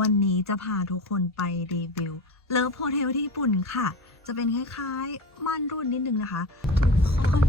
วันนี้จะพาทุกคนไปรีวิวเลิฟโฮเทลที่ญี่ปุ่นค่ะ จะเป็นคล้ายๆม่านรุ่นนิดนึงนะคะ ทุกคน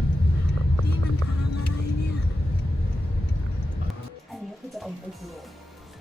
นี่มันทางอะไรเนี่ย อันนี้ก็คือจะเป็โอคุโร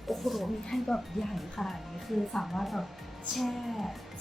โอคุโรมีให้แบบใหญ่ขนาดนี้คือสามารถแบบแช่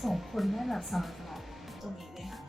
ส่งคนได้แบบสบายๆตรงนี้เลยค่ะ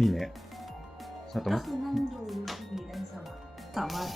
นี่แหละสตอก็คือนั่งดูทีวีได้สบายสามารถ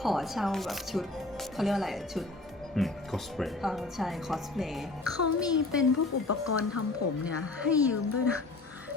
ขอเช่าแบบชุดเขาเรียกอะไรชุด うん、コスプレ。 เออใช่คอสเพลย์เขามีเป็นพวกอุปกรณ์ทำผมเนี่ย ให้ยืมด้วยนะ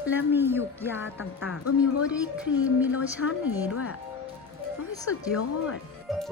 และมีหยุกยาต่างๆเออมีบอดี้ครีม มีโลชั่นอย่างงี้ด้วยโอ้ยสุดยอด あと、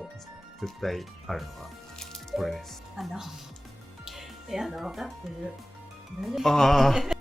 絶対あるのが、これです。 อันดอกเอ๊ะอันดอกก็คือ ああ。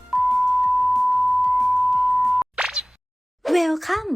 เวลคัม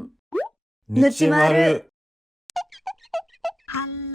ぬちまる。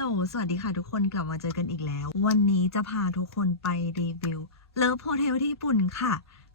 ลโลสวัสดีค่ะทุกคนกลับมาเจอกันอีกแล้ว วันนี้จะพาทุกคนไปรีวิวเลิฟโฮเทลที่ญี่ปุ่นค่ะ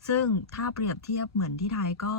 ซึ่งถ้าเปรียบเทียบเหมือนที่ไทยก็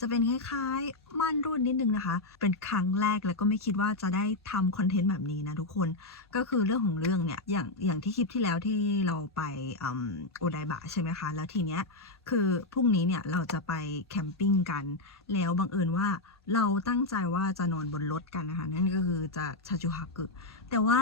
จะเป็นคล้ายๆม่านรูดนิดนึงนะคะ เป็นครั้งแรกแล้วก็ไม่คิดว่าจะได้ทำคอนเทนต์แบบนี้นะทุกคนก็คือเรื่องของเรื่องเนี่ยอย่างอย่างที่คลิปที่แล้วที่เราไปอืมโอไดบะใช่ไหมคะ แล้วทีเนี้ยคือพรุ่งนี้เนี่ยเราจะไปแคมปิ้งกัน แล้วบังเอิญว่าเราตั้งใจว่าจะนอนบนรถกันนะคะ นั่นก็คือจะชาจูฮากุ แต่ว่า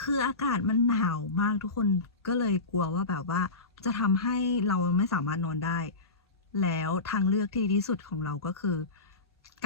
คืออากาศมันหนาวมากทุกคนก็เลยกลัวว่าแบบว่า จะทำให้เราไม่สามารถนอนได้ แล้วทางเลือกที่ดีที่สุดของเราก็คือ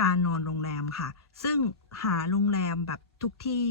การนอนโรงแรมค่ะ ซึ่งหาโรงแรมแบบทุกที่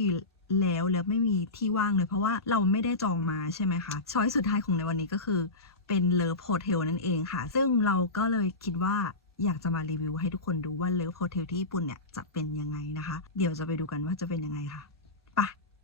แล้วแล้วไม่มีที่ว่างเลย เพราะว่าเราไม่ได้จองมาใช่ไหมคะช้อยสุดท้ายของในวันนี้ก็คือเป็นเลิฟโฮเทลนั่นเองค่ะ ซึ่งเราก็เลยคิดว่าอยากจะมารีวิวให้ทุกคนดูว่าเลิฟโฮเทลที่ญี่ปุ่นเนี่ยจะเป็นยังไงนะคะ เดี๋ยวจะไปดูกันว่าจะเป็นยังไงค่ะ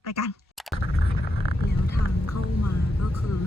ไปไปกัน แล้วทางเข้ามาก็คือ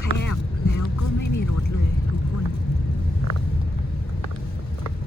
แคบแล้วก็ไม่มีรถเลยทุกคน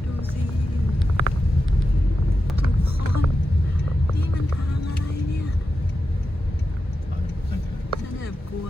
ดูสิ ทุกคน นี่มันทางอะไรเนี่ย ฉันแอบกลัว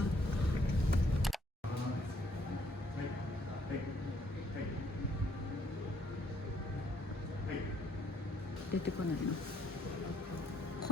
出てこないの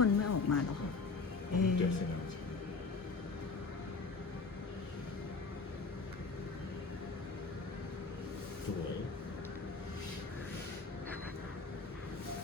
คนไม่ออกมาหรอคะเอ๊ะ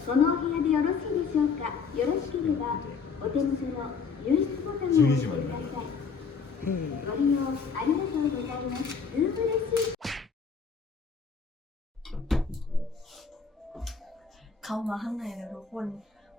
このお部屋でよろしいでしょうかよろしければお手元の入室ボタンを押してください เอ๊ะ ご利用ありがとうございますルームレス เข้ามาข้างในแล้วทุกคน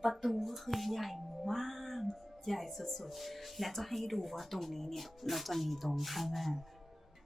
ประตูก็คือใหญ่มากใหญ่สุดๆ และจะให้ดูว่าตรงนี้เนี่ยเราจะมีตรงข้างหน้า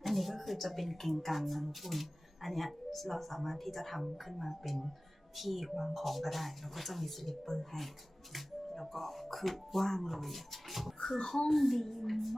อันนี้ก็คือจะเป็นเกงกลางนะทุกคนอันเนี้ยเราสามารถที่จะทำขึ้นมาเป็นที่วางของก็ได้ แล้วก็จะมีสลิปเปอร์ให้ แล้วก็คือว้างเลย คือห้องดี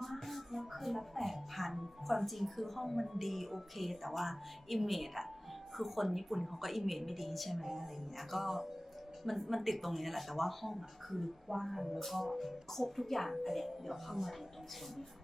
มาก แล้วคือละแปดพันความจริงคือห้องมันดีโอเค แต่ว่าอิมเมจอะคือคนญี่ปุ่นเขาก็อิมเมจไม่ดีใช่ไหมอะไรเงี้ยก็ มันมันติดตรงนี้แหละ แต่ว่าห้องอะคือกว้างแล้วก็ครบทุกอย่างอันเนี้ยเดี๋ยวเข้ามาในตรงโซนนี้ค่ะ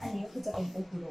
อันนี้ก็คือจะเป็นโอคุโร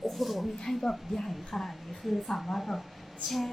โอคุโรมีให้แบบใหญ่ขนาดนี้คือสามารถแบบแช่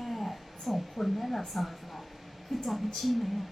สองคนได้แบบสบายๆคือจำชื่อไหมอะ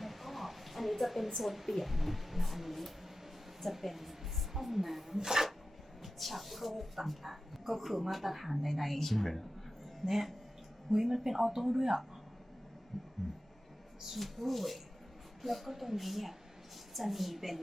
แล้วก็อันนี้จะเป็นโซนเปียกนะและอันนี้จะเป็นห้องน้ำ ชักโครกต่างๆ ก็คือมาตรฐานใดๆใช่ไหมเนี่ยหุยมันเป็นออโต้ด้วยอะสุดเลยแล้วก็ตรงนี้เนี่ยจะมีเป็น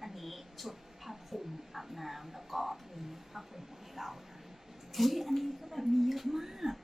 อันนี้ชุดผ้าคลุมอาบน้ำแล้วก็มีผ้าคลุมให้เรานะอุ้ยอันนี้ก็แบบมีเยอะมาก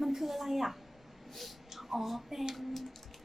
มันคืออะไรอะ อ๋อเป็น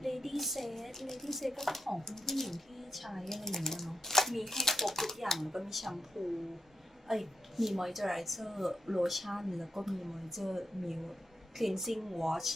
lady set lady set ก็เป็ของคุณผู้หญิงที่ใช้อะไรอย่างเงี้ยเนาะมีให้ครบทุกอย่างแล้วก็มีแชมพู เอ้ย มี moisturizer lotion แล้วก็มี moisture มี cleansing wash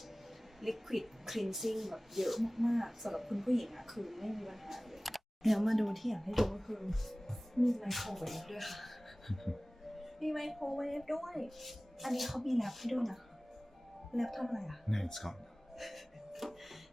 liquid cleansing แบบเยอะมากๆสำหรับคุณผู้หญิงอะคือไม่มีปัญหาเลย แล้วมาดูที่อยากให้ดูก็คือ มีไมโครเวฟด้วยค่ะ มีไมโครเวฟด้วย อันนี้เขามีแรปให้ด้วยนะแรปทำอะไรอะ 何に使うんだ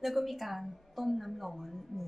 แล้วก็มีการต้มน้ำร้อน มี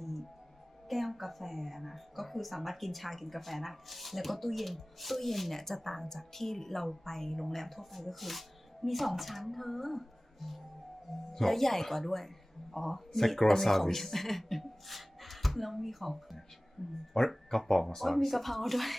แก้วกาแฟนะ ก็คือสามารถกินชา กินกาแฟได้ แล้วก็ตู้เย็น ตู้เย็นเนี่ยจะต่างจากที่เราไปโรงแรมทั่วไปก็คือ มีสองชั้นเธอ そう แล้วใหญ่กว่าด้วย อ๋อ ซากุระ service แล้วมีของอืม あれガッパーも โอ้ サ ย ー มี ビス กะเพราด้วย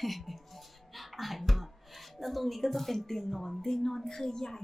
อายมาก แล้วตรงนี้ก็จะเป็นเตียงนอน เตียงนอนคือใหญ่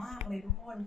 มากเลยทุกคน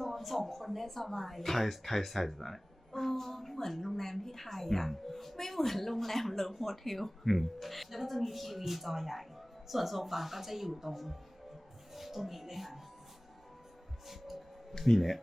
นอนสองคนได้สบายเลย タイタイサイズだね เออเหมือนโรงแรมที่ไทยอะ ไม่เหมือนโรงแรมหรือโฮเทลแล้วก็จะมีทีวีจอใหญ่ ส่วนโซฟาก็จะอยู่ตรง ตรงนี้เลยค่ะ นี่แหละ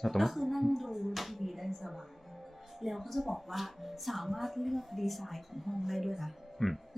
สก็คือนั่งดูทีวีได้สบาย แล้วเขาจะบอกว่าสามารถเลือกดีไซน์ของห้องได้ด้วยนะ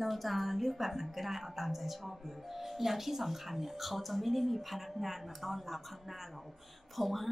เราจะเลือกแบบไหนก็ได้เอาตามใจชอบเลย แล้วที่สำคัญเนี่ยเขาจะไม่ได้มีพนักงานมาต้อนรับข้างหน้าเรา เพราะว่า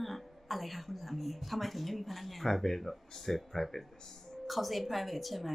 อะไรคะคุณสามีทำไมถึงไม่มีพนักงาน private safe private เขา safe private ใช่ไหม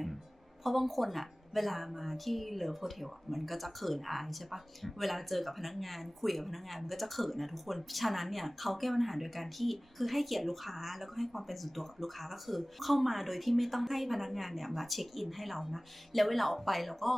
เพราะบางคนอะเวลามาที่เลิฟโฮเทลอะมันก็จะเขินอายใช่ปะเวลาเจอกับพนักงาน คุยกับพนักงานมันก็จะเขินนะทุกคน ฉะนั้นเนี่ยเขาแก้ปัญหาโดยการที่คือให้เกียรติลูกค้าแล้วก็ให้ความเป็นส่วนตัวกับลูกค้าก็คือ เข้ามาโดยที่ไม่ต้องให้พนักงานเนี่ยมาเช็คอินให้เรานะ แล้วเวลาออกไปเราก็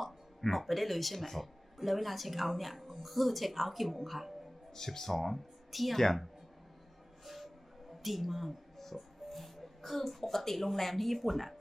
ออกไปได้เลยใช่ไหม แล้วเวลาเช็คเอาท์เนี่ยคือเช็คเอาท์กี่โมงคะสิบสองเที่ยง ดีมาก そう คือปกติโรงแรมที่ญี่ปุ่นอะ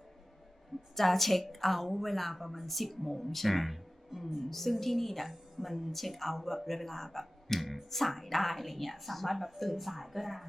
จะเช็คเอาท์เวลาประมาณ 10 โมงใช่ う ไหม ん อืมซึ่งที่นี่เนี่ยมันเช็คเอาท์แบบเวลาแบบ うん สายได้อะไรเงี้ย สามารถแบบตื่นสายก็ได้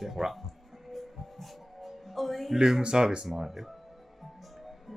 でほら เอ้ย ルームサービスもあるよ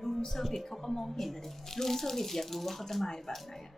รูมเซอร์วิสเขาก็มองเห็นนะเด็รูมเซอร์วิสอยากรู้ว่าเขาจะมาแบบไหนอะ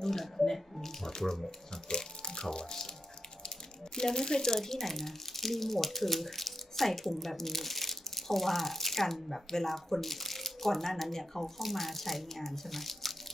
ดูหน่อยแบบเนี้ย ほらこれもちゃんと顔はして แล้วไม่เคยเจอที่ไหนนะ รีโมทคือใส่ถุงแบบนี้ เพราะว่ากันแบบเวลาคนก่อนหน้านั้นเนี่ยเขาเข้ามาใช้งานใช่ไหม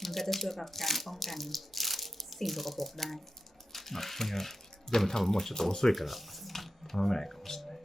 มันก็จะช่วยแบบการป้องกันสิ่งสกปรกได้ あここにあるでも多分もうちょっと遅いから頼めないかもしれない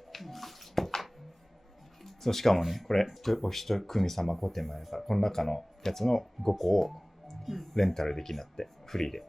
そうしかもねこれお一組様5点もあるからこの中のやつの5個を อืม レンタルできるんだってフリーで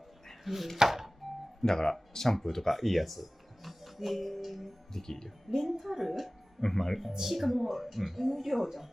だからシャンプーとかいいやつえーできるよ、レンタルうんまあしかもうん無料じゃん。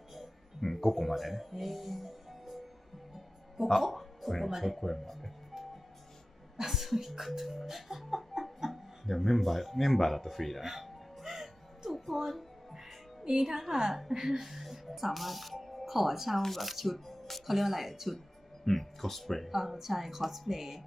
うん、5個までねえー、こあこここまで。これまであ、そういうこと。でもメンバーメンバーだとフリーだね ทุกคนนี่ถ้าค่ะ สามารถขอเช่าแบบชุดเขาเรียกว่าอะไรชุด うんコスプレ เออใช่คอสเพลย์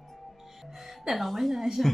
แต่เราไม่ใช่ใช่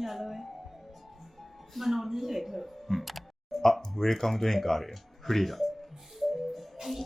อย่าเลย มานอนเฉยเถอะあ、ウェルカムドリンクあอよ。フリーだ。เอ๊ะ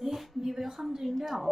เอ๊ะมีเวลคัมดริงด้วยเหรอ。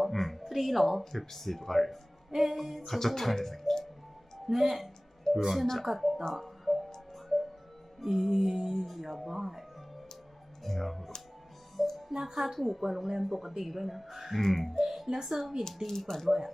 ฟรีเหรอペプシとかあるよ。เอ๊ะ買っちゃったね、さっเนี่き。ウーロ知らンな茶。かったเอ๊ะอย่าบ้าなるほど。ราคาถูกกว่าโรงแรมปกติด้วยนะうん。แล้วเซอร์วิสดีกว่าด้วยอะ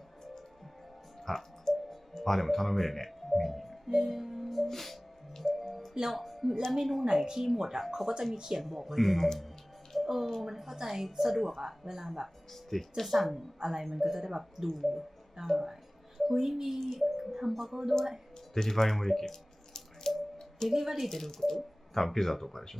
ああでも頼めるねメニューแล้วแล้วเมนูไหนที่หมดอะเขาก็จะมีเขียนบอกไว้ด้วยนเออ มันเข้าใจสะดวกอะ เวลาแบบจะสั่งอะไรมันก็จะได้แบบดูได้เฮ้ยมีทำบักเกอร์ด้วยデリバリーもできるเดลิเวอรี่จะดูกู多分ピザとかでしょ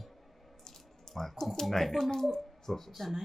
まคุกคุあないねこใช่うそうใช่ใช่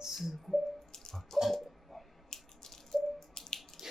ใช่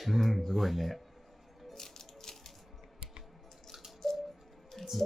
ううんすごいね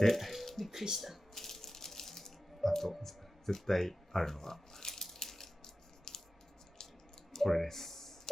でびっくりしたあと絶対あるのがこれです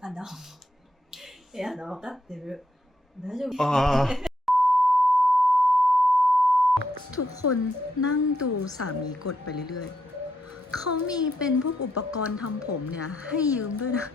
あのいやだ分かってる大丈夫ああ ทุกคนนั่งดูสามีกดไปเรื่อยๆ เขามีเป็นพวกอุปกรณ์ทำผมเนี่ย ให้ยืมด้วยนะ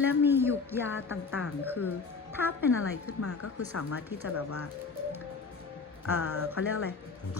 และมียุกยาต่างๆ คือถ้าเป็นอะไรขึ้นมาก็คือสามารถที่จะแบบว่า เออเขาเรียกอะไร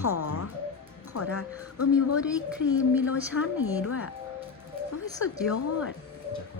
ขอ ขอได้ เออ มีบอดี้ครีม มีโลชั่นอย่างนี้ด้วยโอ้ยสุดยอด จากไหน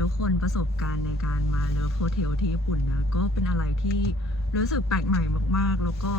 ทุกคนประสบการณ์ในการมาเลิฟโฮเทลที่ญี่ปุ่นนะ ก็เป็นอะไรที่รู้สึกแปลกใหม่มากๆ แล้วก็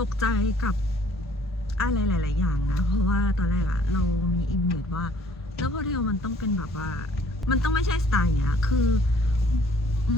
ตกใจกับอะไรหลาย ๆ อย่างนะ เพราะว่าตอนแรกอะเรามีอิมเมจว่าเลิฟโฮเทลมันต้องเป็นแบบว่า มันต้องไม่ใช่สไตล์เนี้ยคือ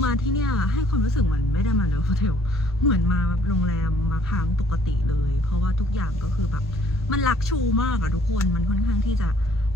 มาที่เนี่ยให้ความรู้สึกเหมือนไม่ได้มาเลิฟโฮเทลเหมือนมาแบบโรงแรมมาค้างปกติเลย เพราะว่าทุกอย่างก็คือแบบมันลักชูมากอะทุกคนมันค่อนข้างที่จะ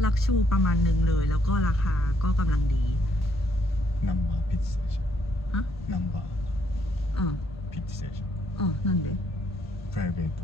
ลักชูประมาณหนึ่งเลย แล้วก็ราคาก็กำลังดี number pit station ฮะ number เออ pit station เออนั่นเลย private ほ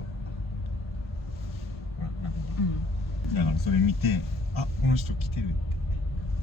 ら number อืมだからそれ見てあこの人来てるって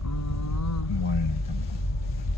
อ๋อ思われないために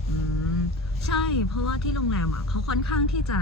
อืม ใช่ เพราะว่าที่โรงแรมอะเขาค่อนข้างที่จะ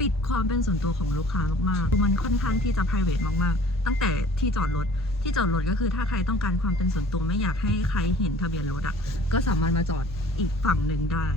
ปิดความเป็นส่วนตัวของลูกค้ามากๆ มันค่อนข้างที่จะ private มากๆ ตั้งแต่ที่จอดรถ ที่จอดรถก็คือถ้าใครต้องการความเป็นส่วนตัวไม่อยากให้ใครเห็นทะเบียนรถอะ ก็สามารถมาจอดอีกฝั่งหนึ่งได้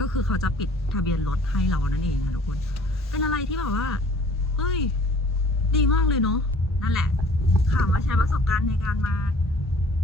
ก็คือเขาจะปิดทะเบียนรถให้เรานั่นเองค่ะทุกคน เป็นอะไรที่แบบว่า เฮ้ย ดีมากเลยเนาะ นั่นแหละ ค่ะมาแชร์ประสบการณ์ในการมา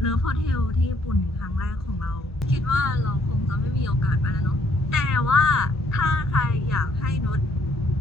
เลิฟโฮเทลที่ญี่ปุ่นครั้งแรกของเรา คิดว่าเราคงจะไม่มีโอกาสไปแล้วเนาะ แต่ว่าถ้าใครอยากให้นุช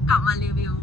กลับมารีวิว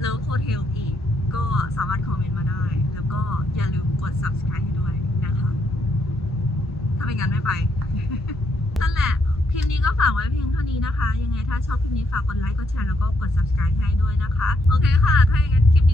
เลิฟโฮเทลอีก ก็สามารถคอมเมนต์มาได้ แล้วก็อย่าลืมกด subscribe ให้ด้วยนะคะ ถ้าไม่งั้นไม่ไป นั่นแหละ คลิปนี้ก็ ฝากไว้เพียงเท่านี้นะคะ ยังไงถ้าชอบคลิปนี้ฝากกดไลค์ กดแชร์ แล้วก็กด subscribe ให้ด้วยนะคะ โอเคค่ะ ถ้าอย่างนั้นคลิป